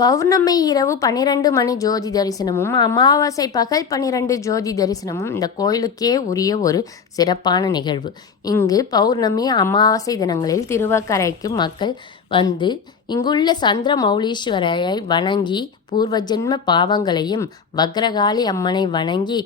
பௌர்ணமி இரவு பன்னிரெண்டு மணி ஜோதி தரிசனமும் அமாவாசை பகல் பன்னிரெண்டு ஜோதி தரிசனமும் இந்த கோயிலுக்கே உரிய ஒரு சிறப்பான நிகழ்வு. இங்கு பௌர்ணமி அமாவாசை தினங்களில் திருவக்கரைக்கு மக்கள் வந்து இங்குள்ள சந்திர மௌலீஸ்வரையை வணங்கி பூர்வஜென்ம பாவங்களையும் வக்ரகாளி அம்மனை வணங்கி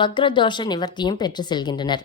வக்ரதோஷ நிவர்த்தியும் பெற்று செல்கின்றனர்.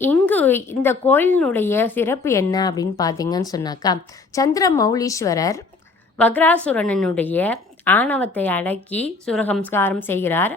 இங்கு இந்த கோயிலினுடைய சிறப்பு என்ன அப்படின்னு பார்த்தீங்கன்னு சொன்னாக்கா சந்திர மௌலீஸ்வரர் வக்ராசுரனனுடைய ஆணவத்தை அடக்கி சுரகம்ஸ்காரம் செய்கிறார்.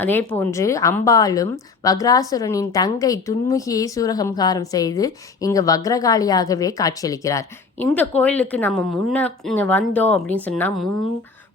அதே போன்று அம்பாலும் வக்ராசுரனின் தங்கை துன்முகியை சூரகம்காரம் செய்து இங்கு வக்ரகாளியாகவே காட்சியளிக்கிறார். இந்த கோயிலுக்கு நம்ம முன்ன வந்தோம் அப்படின்னு சொன்னால் முன்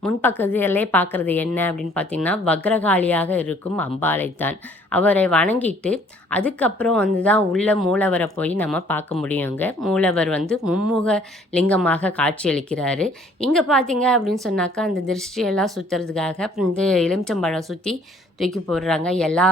முன்பக்கத்திலே பார்க்குறது என்ன அப்படின்னு பார்த்தீங்கன்னா வக்ரகாளியாக இருக்கும் அம்பாளைத்தான் அவரை வணங்கிட்டு அதுக்கப்புறம் வந்து தான் உள்ள மூலவரை போய் நம்ம பார்க்க முடியுங்க. மூலவர் வந்து மும்முக லிங்கமாக காட்சியளிக்கிறாரு. இங்கே பார்த்தீங்க அப்படின்னு சொன்னாக்கா அந்த திருஷ்டியெல்லாம் சுற்றுறதுக்காக இந்த எலுமிச்சம்பழம் சுற்றி தூக்கி போடுறாங்க. எல்லா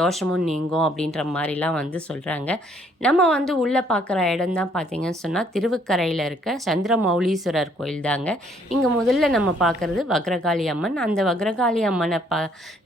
தோஷமும் நீங்கும் அப்படின்ற மாதிரிலாம் வந்து சொல்கிறாங்க நம்ம வந்து உள்ளே பார்க்குற இடம் தான் சொன்னால் திருவுக்கரையில் இருக்க சந்திரமௌலீஸ்வரர் கோயில் தாங்க. இங்கே முதல்ல நம்ம பார்க்குறது வக்ரகாளி அம்மன். அந்த வக்ரகாளி அம்மனை பா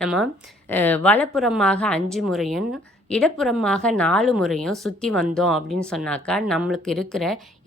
நம்ம வலப்புறமாக அஞ்சு முறையும் இடப்புறமாக நாலு முறையும் சுற்றி வந்தோம் அப்படின்னு சொன்னாக்கா நம்மளுக்கு இருக்கிற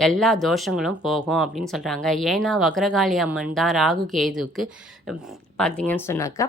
எல்லா தோஷங்களும் போகும் அப்படின்னு சொல்கிறாங்க ஏன்னா வக்ரகாளி அம்மன் தான் ராகு கேதுவுக்கு பார்த்திங்கன்னு சொன்னாக்கா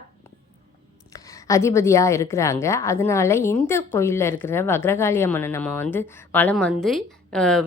அதிபதியாக இருக்கிறாங்க. அதனால இந்த கோயிலில் இருக்கிற வக்ரகாளி அம்மனை நம்ம வந்து வளம் வந்து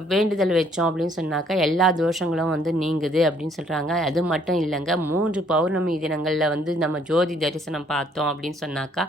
வேண்டுதல் வச்சோம் அப்படின்னு சொன்னாக்கா எல்லா தோஷங்களும் வந்து நீங்குது அப்படின்னு சொல்கிறாங்க அது மட்டும் இல்லைங்க மூன்று பௌர்ணமி தினங்களில் வந்து நம்ம ஜோதி தரிசனம் பார்த்தோம் அப்படின்னு சொன்னாக்கா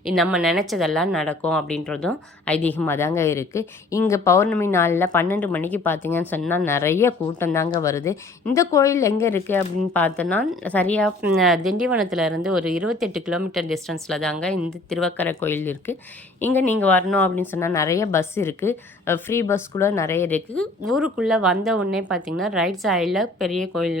நம்ம நினச்சதெல்லாம் நடக்கும் அப்படின்றதும் ஐதீகமாக தாங்க இருக்குது இங்கே பௌர்ணமி நாளில் பன்னெண்டு மணிக்கு பார்த்தீங்கன்னு சொன்னால் நிறைய கூட்டம் தாங்க வருது. இந்த கோயில் எங்கே இருக்குது அப்படின்னு பார்த்தோன்னா சரியாக திண்டிவனத்தில் இருந்து ஒரு இருபத்தெட்டு கிலோமீட்டர் டிஸ்டன்ஸில் தாங்க இந்த திருவக்கரை கோயில் இருக்குது இங்கே நீங்கள் வரணும் அப்படின்னு சொன்னால் நிறைய பஸ் இருக்குது ஃப்ரீ பஸ் கூட நிறைய இருக்குது ஊருக்குள்ளே வந்த உடனே பார்த்திங்கன்னா ரைட் சைடில் பெரிய கோயில்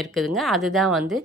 இருக்குதுங்க. அதுதான் வந்து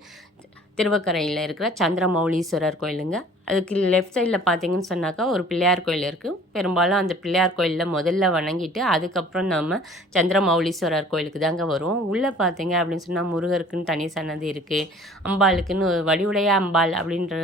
திருவக்கரையில் இருக்கிற சந்திரமௌலீஸ்வரர் கோயிலுங்க. அதுக்கு லெஃப்ட் சைடில் பார்த்தீங்கன்னு சொன்னாக்கா ஒரு பிள்ளையார் கோயில் இருக்குது பெரும்பாலும் அந்த பிள்ளையார் கோயிலில் முதல்ல வணங்கிட்டு அதுக்கப்புறம் நம்ம சந்திரமௌலீஸ்வரர் கோயிலுக்கு தாங்க வருவோம். உள்ளே பார்த்தீங்க அப்படின்னு சொன்னால் முருகருக்குன்னு தனி சன்னதி இருக்குது அம்பாளுக்குன்னு வடிவுடைய அம்பாள் அப்படின்ற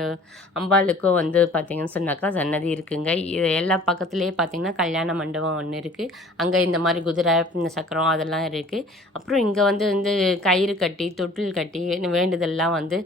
அம்பாளுக்கும் வந்து பார்த்திங்கன்னு சொன்னாக்கா சன்னதி இருக்குங்க. இது எல்லா பக்கத்துலேயே பார்த்திங்கன்னா கல்யாண மண்டபம் ஒன்று இருக்குது அங்கே இந்த மாதிரி குதிரை இந்த சக்கரம் அதெல்லாம் இருக்குது அப்புறம் இங்கே வந்து வந்து கயிறு கட்டி தொட்டில் கட்டி வேண்டுதல்லாம் வந்து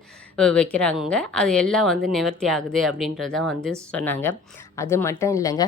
வைக்கிறாங்க அது எல்லாம் வந்து நிவர்த்தி ஆகுது அப்படின்றத வந்து சொன்னாங்க. அது மட்டும் இல்லைங்க.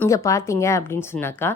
இங்கே பார்த்தீங்க அப்படின்னு சொன்னாக்கா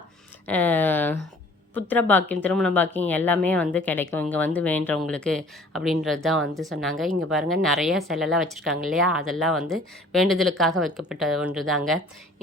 புத்திர பாக்கியம் திருமண பாக்கியம் எல்லாமே வந்து கிடைக்கும். இங்கே வந்து வேண்டவங்களுக்கு அப்படின்றது தான் வந்து சொன்னாங்க. இங்கே பாருங்கள் நிறைய சிலைலாம் வச்சுருக்காங்க இல்லையா? அதெல்லாம் வந்து வேண்டுதலுக்காக வைக்கப்பட்ட ஒன்று தாங்க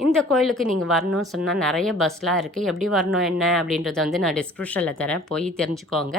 இந்த கோயிலுக்கு நீங்கள் வரணும்னு சொன்னால் நிறைய பஸ்லாம் இருக்குது எப்படி வரணும் என்ன அப்படின்றத வந்து நான் டிஸ்கிரிப்ஷனில் தரேன். போய் தெரிஞ்சுக்கோங்க.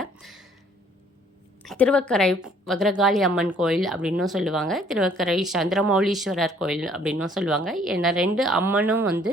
திருவக்கரை வக்ரகாளி அம்மன் கோயில் அப்படின்னும் சொல்லுவாங்க. திருவக்கரை சந்திரமௌலீஸ்வரர் கோயில் அப்படின்னும் சொல்லுவாங்க. ஏன்னா ரெண்டு அம்மனும் வந்து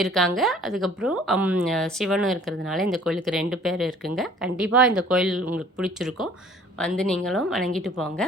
இருக்காங்க. அதுக்கப்புறம் அம் சிவனும் இருக்கிறதுனால இந்த கோயிலுக்கு ரெண்டு பேர் இருக்குங்க. கண்டிப்பாக இந்த கோயில் உங்களுக்கு பிடிச்சிருக்கும். வந்து நீங்களும் வணங்கிட்டு போங்க.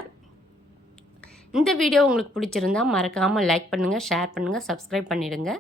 இந்த வீடியோ உங்களுக்கு பிடிச்சிருந்தா மறக்காமல் லைக் பண்ணுங்கள் ஷேர் பண்ணுங்கள் சப்ஸ்கிரைப் பண்ணிவிடுங்க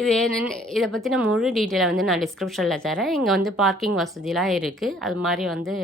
இது என்னென்னு இதை பற்றின முழு டீட்டெயிலை வந்து நான் டிஸ்கிரிப்ஷனில் தரேன். இங்கே வந்து பார்க்கிங் வசதிலாம் இருக்குது அது மாதிரி வந்து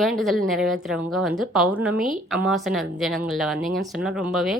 வேண்டுதல் நிறைவேற்றுறவங்க வந்து பௌர்ணமி அமாவாசை தினங்களில் வந்தீங்கன்னு சொன்னால் ரொம்பவே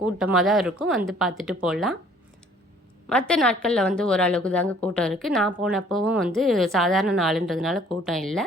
கூட்டமாக தான் இருக்கும். வந்து பார்த்துட்டு போகலாம் மற்ற நாட்களில் வந்து ஓரளவுக்கு தாங்க கூட்டம் இருக்குது நான் போனப்போவும் வந்து சாதாரண நாளுன்றதுனால கூட்டம் இல்லை.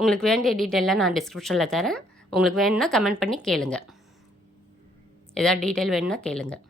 உங்களுக்கு வேண்டிய டீட்டெயிலாம் நான் டிஸ்கிரிப்ஷனில் தரேன். உங்களுக்கு வேணும்னா கமெண்ட் பண்ணி கேளுங்கள் ஏதாவது டீட்டெயில் வேணும்னா கேளுங்கள்